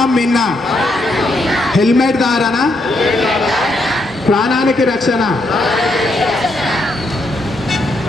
ప్రాణం మిన్న. హెల్మెట్ ధారణ. ప్రాణానికి రక్షణ.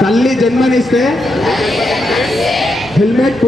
తల్లి జన్మనిస్తే హెల్మెట్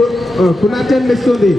పునర్జన్మిస్తుంది.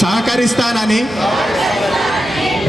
సహకరిస్తానని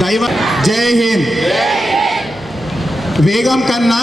దైవ జై హింద్. వేగం కన్నా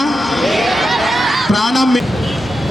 ప్రాణం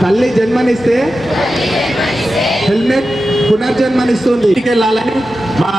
తల్లి జన్మనిస్తే హెల్మెట్ పునర్జన్మనిస్తుంది. వెళ్ళాలని మా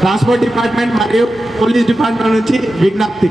ట్రాన్స్పోర్ట్ డిపార్ట్మెంట్ మరియు పోలీస్ డిపార్ట్మెంట్ నుంచి విజ్ఞప్తి.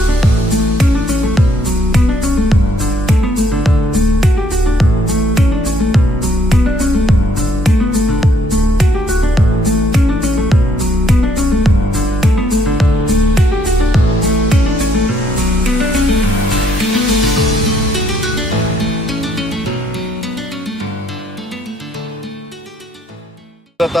భద్రత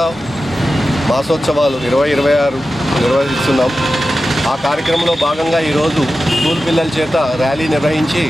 మాసోత్సవాలు ఇరవై ఇరవై ఆరు నిర్వహిస్తున్నాం. ఆ కార్యక్రమంలో భాగంగా ఈరోజు స్కూల్ పిల్లల చేత ర్యాలీ నిర్వహించి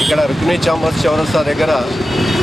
ఇక్కడ రుక్మిణి చాంబర్స్ చౌరస్తా దగ్గర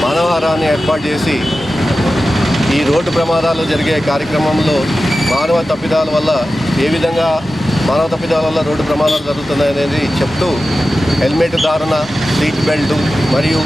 మానవహారాన్ని ఏర్పాటు చేసి ఈ రోడ్డు ప్రమాదాలు జరిగే కార్యక్రమంలో మానవ తప్పిదాల వల్ల ఏ విధంగా మానవ తప్పిదాల వల్ల రోడ్డు ప్రమాదాలు జరుగుతున్నాయనేది చెప్తూ హెల్మెట్ ధారణ సీట్ బెల్ట్ మరియు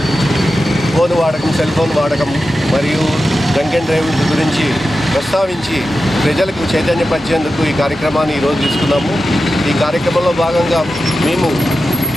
ఫోన్ వాడకం సెల్ ఫోన్ వాడకం మరియు డ్రంక్ అండ్ డ్రైవ్ గురించి ప్రస్తావించి ప్రజలకు చైతన్యపరిచేందుకు ఈ కార్యక్రమాన్ని ఈరోజు తీసుకున్నాము. ఈ కార్యక్రమంలో భాగంగా మేము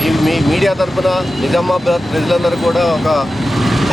ఈ మీ మీడియా తరఫున నిజామాబాద్ ప్రజలందరూ కూడా ఒక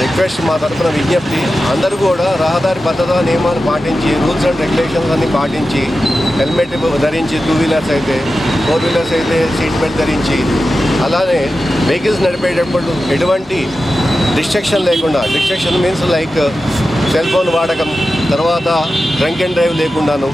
రిక్వెస్ట్ మా తరఫున విజ్ఞప్తి. అందరూ కూడా రహదారి భద్రతా నియమాలు పాటించి రూల్స్ అండ్ రెగ్యులేషన్స్ అన్ని పాటించి హెల్మెట్ ధరించి టూ వీలర్స్ అయితే ఫోర్ వీలర్స్ అయితే సీట్ బెల్ట్ ధరించి అలానే వెహికల్స్ నడిపేటప్పుడు ఎటువంటి డిస్ట్రక్షన్ లేకుండా destruction means like cell phone వాడకం తర్వాత డ్రంక్ అండ్ డ్రైవ్ లేకుండాను.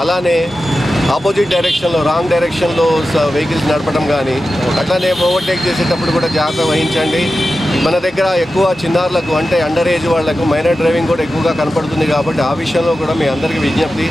అలానే ఆపోజిట్ డైరెక్షన్లో రాంగ్ డైరెక్షన్లో వెహికల్స్ నడపడం కానీ అట్లానే ఓవర్టేక్ చేసేటప్పుడు కూడా జాగ్రత్త వహించండి. మన దగ్గర ఎక్కువ చిన్నారులకు అంటే అండర్ ఏజ్ వాళ్ళకు మైనర్ డ్రైవింగ్ కూడా ఎక్కువగా కనపడుతుంది కాబట్టి ఆ విషయంలో కూడా మీ అందరికీ విజ్ఞప్తి.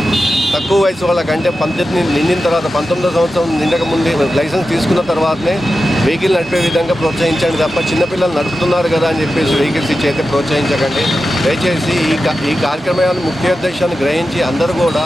తక్కువ వయసు వాళ్ళకంటే పంతొమ్మిది నిండిన తర్వాత పంతొమ్మిదో సంవత్సరం నిండక ముందే లైసెన్స్ తీసుకున్న తర్వాతనే వెహికల్ నడిపే విధంగా ప్రోత్సహించండి తప్ప చిన్నపిల్లలు నడుపుతున్నారు కదా అని చెప్పేసి వెహికల్స్ ఇచ్చి అయితే ప్రోత్సహించకండి. దయచేసి ఈ ఈ కార్యక్రమాన్ని ముఖ్య ఉద్దేశాన్ని గ్రహించి అందరూ కూడా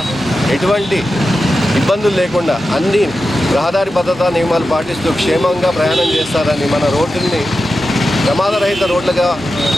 ఎటువంటి ఇబ్బందులు లేకుండా అన్ని రహదారి భద్రతా నియమాలు పాటిస్తూ క్షేమంగా ప్రయాణం చేస్తారని మన రోడ్డుని ప్రమాదరహిత రోడ్లుగా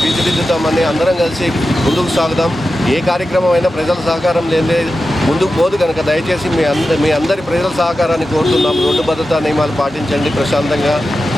తీర్చిదిద్దుతామని అందరం కలిసి ముందుకు సాగుదాం. ఏ కార్యక్రమం అయినా ప్రజల సహకారం లేదే ముందుకు పోదు కనుక దయచేసి మీ అంద మీ అందరి ప్రజల సహకారాన్ని కోరుతున్నాం. రోడ్డు భద్రతా నియమాలు పాటించండి. ప్రశాంతంగా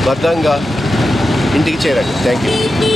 భద్రంగా ఇంటికి చేరండి. Thank you.